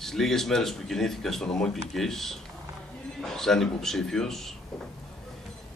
Τις λίγες μέρες που κινήθηκα στο νομό Κλικής, σαν υποψήφιος,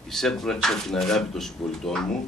εισέπραξα την αγάπη των συμπολιτών μου,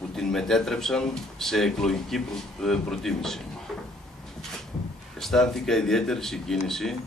που την μετέτρεψαν σε εκλογική προ- ε, προτίμηση. Αισθάνθηκα ιδιαίτερη συγκίνηση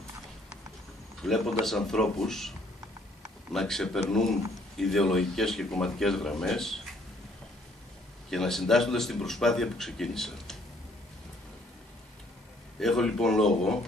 βλέποντας ανθρώπους να ξεπερνούν ιδεολογικές και κομματικές γραμμές και να συντάσσονται στην προσπάθεια που ξεκίνησα. Έχω λοιπόν λόγο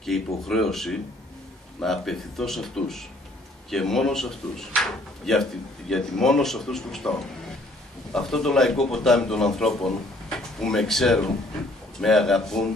και υποχρέωση να απευθυνθώ σε αυτούς και μόνος σε αυτούς, γιατί, γιατί μόνος σε αυτούς χρωστάω. Αυτό το λαϊκό ποτάμι των ανθρώπων που με ξέρουν, με αγαπούν,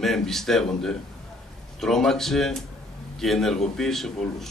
με εμπιστεύονται, τρόμαξε και ενεργοποίησε πολλούς.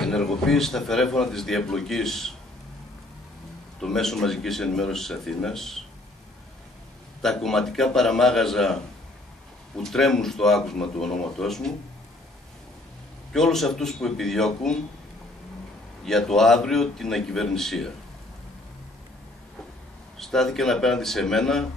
Ενεργοποίησε τα φερέφωνα της διαπλοκής το μέσο μαζικής ενημέρωσης της Αθήνας, τα κομματικά παραμάγαζα που τρέμουν στο άκουσμα του ονόματός μου και όλους αυτούς που επιδιώκουν για το αύριο την ακυβερνησία. Στάθηκαν απέναντι σε μένα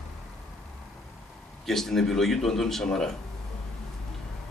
και στην επιλογή του Αντώνη Σαμαρά.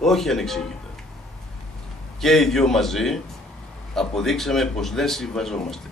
Όχι ανεξήγητα. Και οι δυο μαζί αποδείξαμε πως δεν συμβαζόμαστε.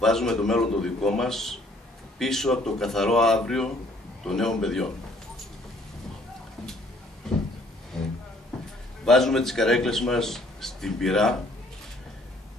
Βάζουμε το μέλλον το δικό μας πίσω από το καθαρό αύριο των νέων παιδιών. Βάζουμε τις καρέκλες μας στην πυρά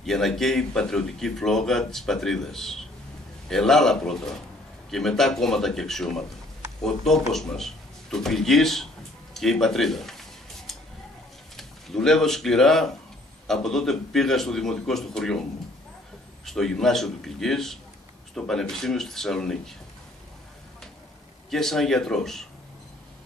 για να καίει η πατριωτική φλόγα της πατρίδας. Ελλάδα πρώτα και μετά κόμματα και αξιώματα. Ο τόπος μας, το πηγής και η πατρίδα. Δουλεύω σκληρά από τότε που πήγα στο δημοτικό στο χωριό μου, στο γυμνάσιο του Πηγής, στο Πανεπιστήμιο στη Θεσσαλονίκη. Και σαν γιατρός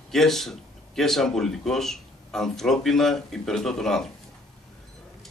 και, σ- και σαν πολιτικός ανθρώπινα υπηρετώ τον άνθρωπο.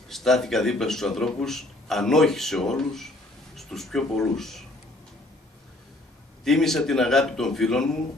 Στάθηκα δίπλα στους ανθρώπους, αν όχι σε όλους, στους πιο πολλούς. Τίμησα την αγάπη των φίλων μου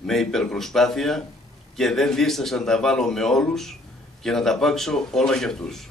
με υπερπροσπάθεια και δεν δίστασα να τα βάλω με όλους και να τα πάξω όλα για αυτούς.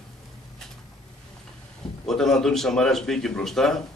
Όταν ο Αντώνης Σαμαράς μπήκε μπροστά,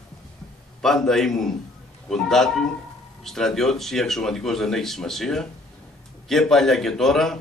πάντα ήμουν κοντά του, στρατιώτης ή αξιωματικός δεν έχει σημασία, και παλιά και τώρα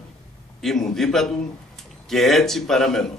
ήμουν δίπλα του και έτσι παραμένω.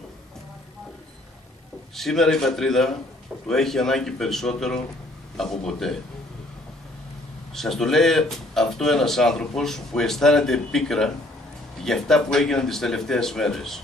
Σήμερα η πατρίδα του έχει ανάγκη περισσότερο από ποτέ. Σας το λέει αυτό ένας άνθρωπος που αισθάνεται πίκρα για αυτά που έγιναν τις τελευταίες μέρες.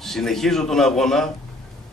Συνεχίζω τον αγώνα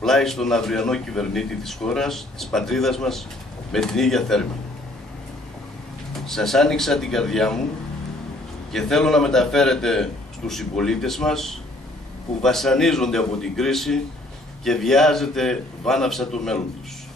πλάι στον αυριανό κυβερνήτη της χώρας, της πατρίδας μας, με την ίδια θέρμη. Σας άνοιξα την καρδιά μου και θέλω να μεταφέρετε στους συμπολίτες μας που βασανίζονται από την κρίση και βιάζεται βάναυσα το μέλλον τους.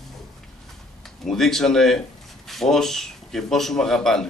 Μου δείξανε πώς και πόσο με αγαπάνε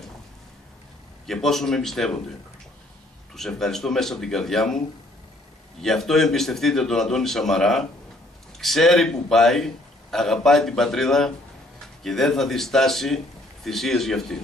και πόσο με εμπιστεύονται. Τους ευχαριστώ μέσα από την καρδιά μου, γι' αυτό εμπιστευτείτε τον Αντώνη Σαμαρά, ξέρει που πάει, αγαπάει την πατρίδα και δεν θα διστάσει θυσίες για αυτήν.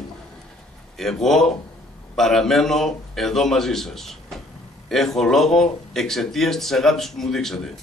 Εγώ παραμένω εδώ μαζί σας. Έχω λόγο εξαιτίας της αγάπης που μου δείξατε.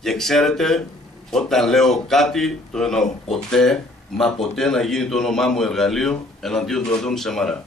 Και ξέρετε, όταν λέω κάτι, το εννοώ. Ποτέ, μα ποτέ να γίνει το όνομά μου εργαλείο εναντίον του Αντώνη Σαμαρά.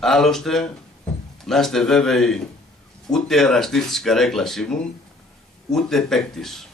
Άλλωστε, να είστε βέβαιοι, ούτε εραστής της καρέκλας ήμουν, ούτε παίκτης.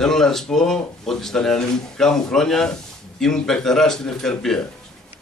Θέλω να σας πω ότι στα νεανικά μου χρόνια ήμουν παικταράς στην Ευκαρπία.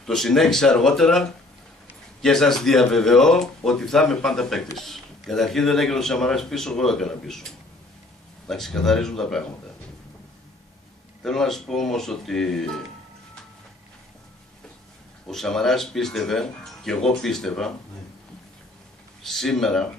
Το συνέχισα αργότερα και σας διαβεβαιώ ότι θα είμαι πάντα παίκτης. Καταρχήν δεν έκανε ο Σαμαράς πίσω, εγώ έκανα πίσω. Να ξεκαθαρίζουν τα πράγματα. Θέλω να σας πω όμως ότι ο Σαμαράς πίστευε και εγώ πίστευα σήμερα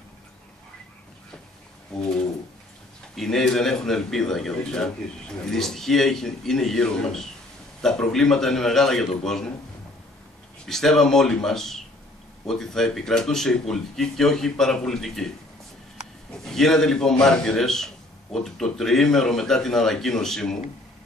που οι νέοι δεν έχουν ελπίδα για δουλειά, η δυστυχία είχε- είναι γύρω μας, τα προβλήματα είναι μεγάλα για τον κόσμο, πιστεύαμε όλοι μας ότι θα επικρατούσε η πολιτική και όχι η παραπολιτική. Γίνατε λοιπόν μάρτυρες ότι το τριήμερο μετά την ανακοίνωσή μου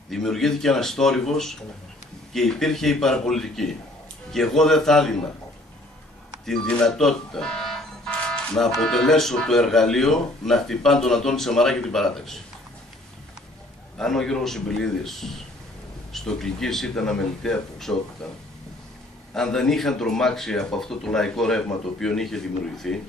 δημιουργήθηκε ένας θόρυβος και υπήρχε η παραπολιτική. Και εγώ δεν θα έδινα την δυνατότητα να αποτελέσω το εργαλείο να χτυπάνε τον Αντώνη Σαμαρά και την παράταξη. Αν ο Γιώργος Συμπηλίδης στο κλικής ήταν αμεληταία αποξότητα αν δεν είχαν τρομάξει από αυτό το λαϊκό ρεύμα το οποίο είχε δημιουργηθεί,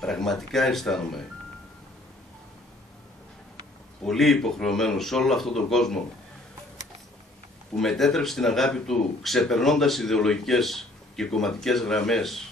πραγματικά αισθάνομαι πολύ υποχρεωμένο σε όλο αυτόν τον κόσμο που μετέτρεψε την αγάπη του ξεπερνώντας ιδεολογικές και κομματικές γραμμές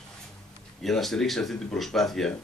για να στηρίξει αυτή την προσπάθεια,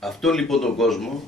αυτό λοιπόν τον κόσμο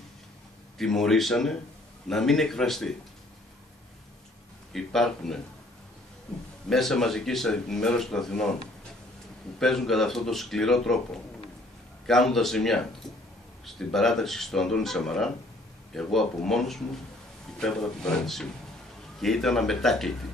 τιμωρήσανε να μην εκφραστεί. Υπάρχουν μέσα μαζικής ενημέρωσης των Αθηνών που παίζουν κατά αυτόν τον σκληρό τρόπο, κάνοντας ζημιά στην παράταξη στο Αντώνη Σαμαρά, εγώ από μόνος μου υπέβαλα την παράτησή μου και ήταν αμετάκλητη.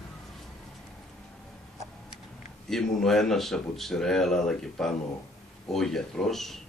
Ήμουν ο ένας από τη στερεά Ελλάδα και πάνω ο γιατρός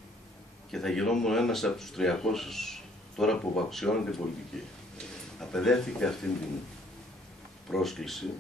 και θα γινόμουν ένας από τους 300 τώρα που αξιώνεται η πολιτική. Απεδέχθηκα αυτήν την πρόσκληση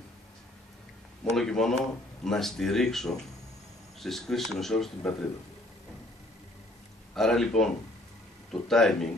μόνο και μόνο να στηρίξω στις κρίσιμες ώρες την πατρίδα. Άρα λοιπόν το timing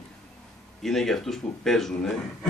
είναι για αυτούς που παίζουν,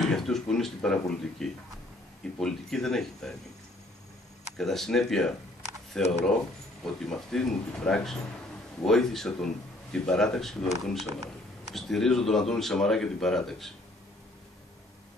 για αυτούς που είναι στην παραπολιτική. Η πολιτική δεν έχει timing. Κατά συνέπεια θεωρώ ότι με αυτήν την πράξη βοήθησα τον, την παράταξη και τον Αντώνη Σαμαρά. Στηρίζω τον Αντώνη Σαμαρά και την παράταξη.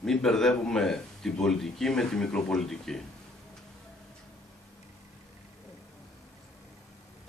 Μην μπερδεύουμε την πολιτική με τη μικροπολιτική.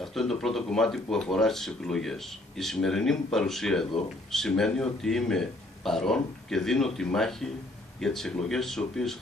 Αυτό είναι το πρώτο κομμάτι που αφορά στις επιλογές. Η σημερινή μου παρουσία εδώ σημαίνει ότι είμαι παρόν και δίνω τη μάχη για τις εκλογές τις οποίες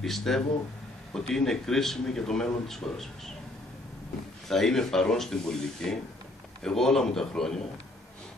πιστεύω ότι είναι κρίσιμη για το μέλλον της χώρας μας. Θα είμαι παρόν στην πολιτική, εγώ όλα μου τα χρόνια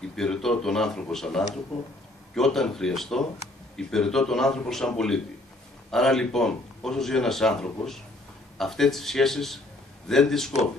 υπηρετώ τον άνθρωπο σαν άνθρωπο και όταν χρειαστώ υπηρετώ τον άνθρωπο σαν πολίτη. Άρα λοιπόν, όσος ζει ένας άνθρωπος, αυτές τις σχέσεις δεν τις κόβει.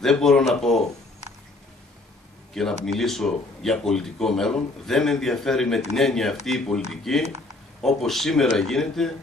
Δεν μπορώ να πω και να μιλήσω για πολιτικό μέλλον, δεν με ενδιαφέρει με την έννοια αυτή η πολιτική όπως σήμερα γίνεται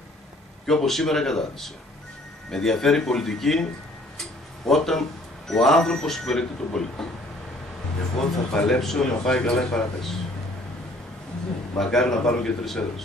και όπως σήμερα κατάθεσε. Με ενδιαφέρει η πολιτική όταν ο άνθρωπος υπηρετεί τον πολίτη. Εγώ θα παλέψω να πάει καλά η παράθεση. Μακάρι να πάρουν και τρεις έδρες.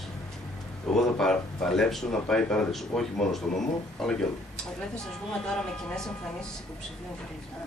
Εγώ θα πα, παλέψω να πάει η παράθεση όχι μόνο στο νομό, αλλά και άλλο. Αλλά θα σας πούμε τώρα με κοινές εμφανίσεις υποψηφίων και κλειστά.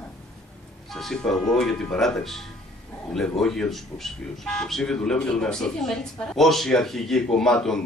Σας είπα εγώ για την παράταξη. Δουλεύω όχι για τους υποψηφίους. Οι υποψήφοι δουλεύουν για τον εαυτό τους. Πόσοι αρχηγοί κομμάτων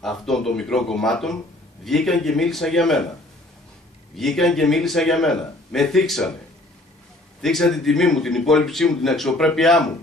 αυτών των μικρών κομμάτων βγήκαν και μίλησαν για μένα. Βγήκαν και μίλησαν για μένα. Με θίξανε. Θίξαν την τιμή μου, την υπόλοιψή μου, την αξιοπρέπειά μου.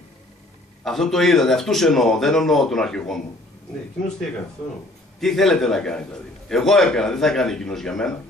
Αυτό το είδατε, αυτούς εννοώ, δεν εννοώ τον αρχηγό μου. Ναι, εκείνος τι έκανε αυτό; Τι θέλετε να κάνει δηλαδή; Εγώ έκανα, δεν θα κάνει εκείνος για μένα.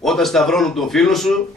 Όταν σταυρώνουν τον φίλο σου,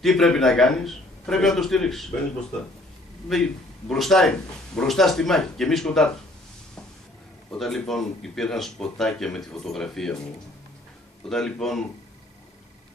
τι πρέπει να κάνεις, πρέπει να το στηρίξεις. Μπαίνεις μπροστά. Μπροστά είναι. Μπροστά στη μάχη και εμεί κοντά τους. Όταν λοιπόν υπήρχαν σποτάκια με τη φωτογραφία μου, όταν λοιπόν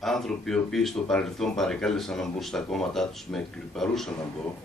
άνθρωποι οι οποίοι στο παρελθόν παρεκάλεσαν να μπουν στα κόμματά τους με κλιπαρούσαν να μπω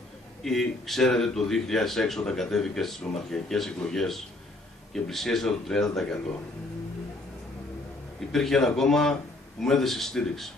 ή ξέρετε το 2006 όταν κατέβηκα στις νομαρχιακές εκλογές και πλησίασα το 30% υπήρχε ένα κόμμα που μου έδεσε στήριξη.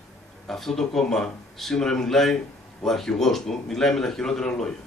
Αυτό το κόμμα σήμερα μιλάει, ο αρχηγός του μιλάει με τα χειρότερα λόγια.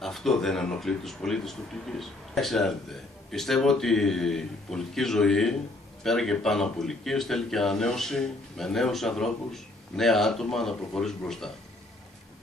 Αυτό δεν ενοχλεί τους πολίτες του Κλικής. Ξέρετε, πιστεύω ότι η πολιτική ζωή πέρα και πάνω από ηλικίες, θέλει και ανανέωση με νέους ανθρώπους, νέα άτομα να προχωρήσουν μπροστά.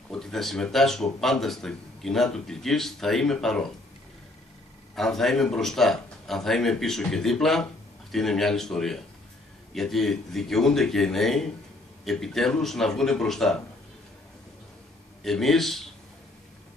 Ότι θα συμμετάσχω πάντα στα κοινά του κλική θα είμαι παρόν. Αν θα είμαι μπροστά, αν θα είμαι πίσω και δίπλα, αυτή είναι μια άλλη ιστορία. Γιατί δικαιούνται και οι νέοι επιτέλους να βγουν μπροστά. Εμείς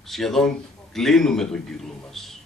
σχεδόν κλείνουμε τον κύκλο μας.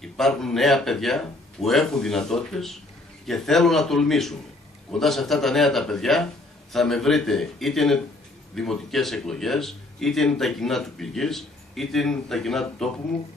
Υπάρχουν νέα παιδιά που έχουν δυνατότητες και θέλω να τολμήσουμε. Κοντά σε αυτά τα νέα τα παιδιά θα με βρείτε είτε είναι δημοτικές εκλογές, είτε είναι τα κοινά του πληγής, είτε είναι τα κοινά του τόπου μου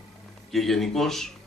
και γενικώς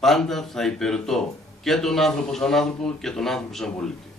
πάντα θα υπηρετώ και τον άνθρωπο σαν άνθρωπο και τον άνθρωπο σαν πολίτη.